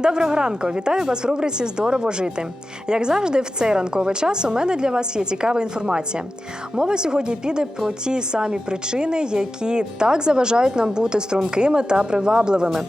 Доброго ранку! Вітаю вас в рубриці Здорово жити. Як завжди, в цей ранковий час у мене для вас є цікава інформація. Мова сьогодні піде про ті самі причини, які так заважають нам бути стрункими та привабливими.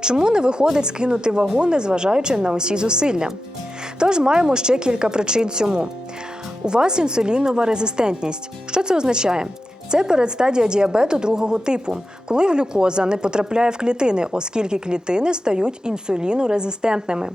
Чому не виходить скинути вагу, незважаючи на усі зусилля? Тож маємо ще кілька причин цьому. У вас інсулінова резистентність. Що це означає? Це передстадія діабету другого типу, коли глюкоза не потрапляє в клітини, оскільки клітини стають інсулінорезистентними.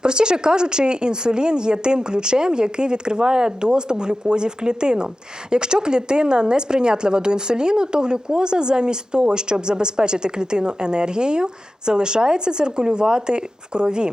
Простіше кажучи, інсулін є тим ключем, який відкриває доступ глюкозі в клітину. Якщо клітина не сприйнятлива до інсуліну, то глюкоза замість того, щоб забезпечити клітину енергією, залишається циркулювати в крові.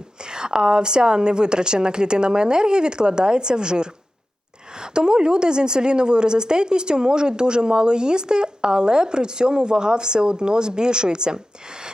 А вся невитрачена клітинами енергія відкладається в жир. Тому люди з інсуліновою резистентністю можуть дуже мало їсти, але при цьому вага все одно збільшується.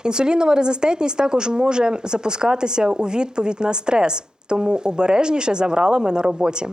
Інсулінова резистентність також може запускатися у відповідь на стрес, тому обережніше з авралами на роботі.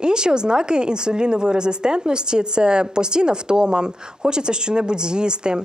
Інші ознаки інсулінової резистентності це постійна втома, хочеться щонебудь з'їсти,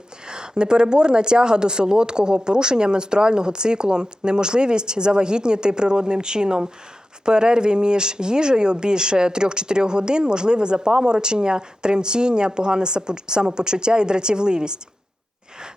непереборна тяга до солодкого, порушення менструального циклу, неможливість завагітніти природним чином. В перерві між їжею більше 3-4 годин можливе запаморочення, тремтіння, погане самопочуття і дратівливість.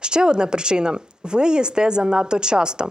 Ще одна причина ви їсте занадто часто.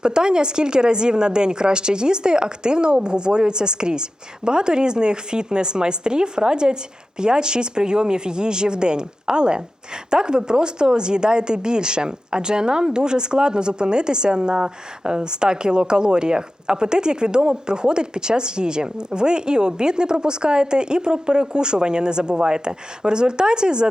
Питання, скільки разів на день краще їсти, активно обговорюється скрізь. Багато різних фітнес-майстрів радять 5-6 прийомів їжі в день. Але так ви просто з'їдаєте більше, адже нам дуже складно зупинитися на е, 100 кілокалоріях. Апетит, як відомо, приходить під час їжі. Ви і обід не пропускаєте, і про перекушування не забуваєте. В результаті за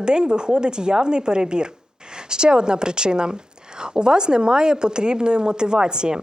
день виходить явний перебір. Ще одна причина: у вас немає потрібної мотивації.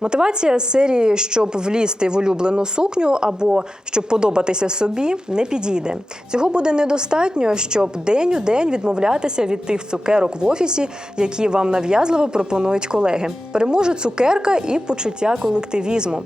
Мотивація серії, щоб влізти в улюблену сукню або щоб подобатися собі, не підійде. Цього буде недостатньо, щоб день у день відмовлятися від тих цукерок в офісі, які вам нав'язливо пропонують колеги. Переможе цукерка і почуття колективізму.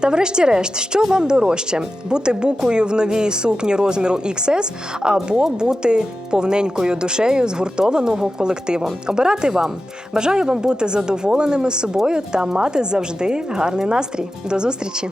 Та врешті-решт, що вам дорожче: бути букою в новій сукні розміру XS або бути повненькою душею згуртованого колективу. Обирати вам. Бажаю вам бути задоволеними собою та мати завжди гарний настрій. До зустрічі!